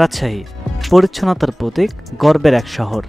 রাজশাহী, পরিচ্ছন্নতার প্রতীক গর্বের এক শহর।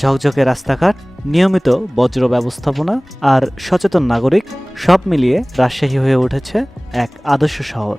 ঝকঝকে রাস্তাঘাট, নিয়মিত বজ্র ব্যবস্থাপনা আর সচেতন নাগরিক সব মিলিয়ে রাজশাহী হয়ে উঠেছে এক আদর্শ শহর।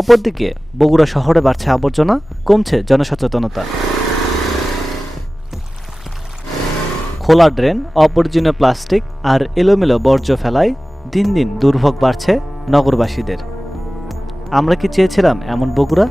অপরদিকে বগুড়া শহরে বাড়ছে আবর্জনা, কমছে জনসচেতনতা। খোলা ড্রেন অপরিজনীয় প্লাস্টিক আর এলোমেলো বর্জ্য ফেলায় দিন দিন দুর্ভোগ বাড়ছে নগরবাসীদের। আমরা কি চেয়েছিলাম এমন বগুড়া?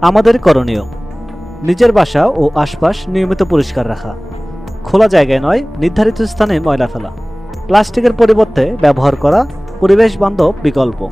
আমাদের করণীয়, নিজের বাসা ও আশপাশ নিয়মিত পরিষ্কার রাখা। খোলা জায়গায় নয়, নির্ধারিত স্থানে ময়লা ফেলা। প্লাস্টিকের পরিবর্তে ব্যবহার করা পরিবেশ বান্ধব বিকল্প।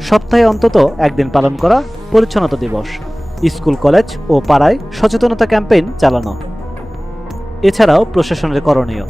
সপ্তাহে অন্তত একদিন পালন করা পরিচ্ছন্নতা দিবস। স্কুল, কলেজ ও পাড়ায় সচেতনতা ক্যাম্পেইন চালানো। এছাড়াও প্রশাসনের করণীয়।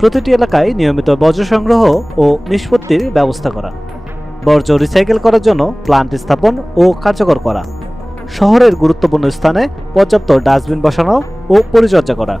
প্রতিটি এলাকায় নিয়মিত বর্জ্য সংগ্রহ ও নিষ্পত্তির ব্যবস্থা করা। বর্জ্য রিসাইকেল করার জন্য প্লান্ট স্থাপন ও কার্যকর করা। শহরের গুরুত্বপূর্ণ স্থানে পর্যাপ্ত ডাস্টবিন বসানো ও পরিচর্যা করা।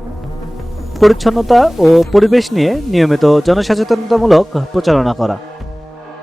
পরিচ্ছন্নতা ও পরিবেশ নিয়ে নিয়মিত জনসচেতনতামূলক প্রচারণা করা।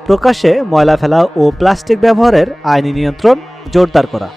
প্রকাশ্যে ময়লা ফেলা ও প্লাস্টিক ব্যবহারের আইনি নিয়ন্ত্রণ জোরদার করা।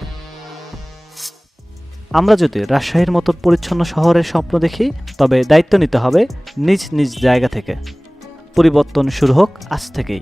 আমরা যদি রাজশাহীর মতো পরিচ্ছন্ন শহরের স্বপ্ন দেখি, তবে দায়িত্ব নিতে হবে নিজ নিজ জায়গা থেকে। পরিবর্তন শুরু হোক আজ থেকেই।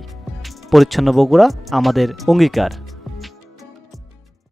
পরিচ্ছন্ন বগুড়া আমাদের অঙ্গীকার।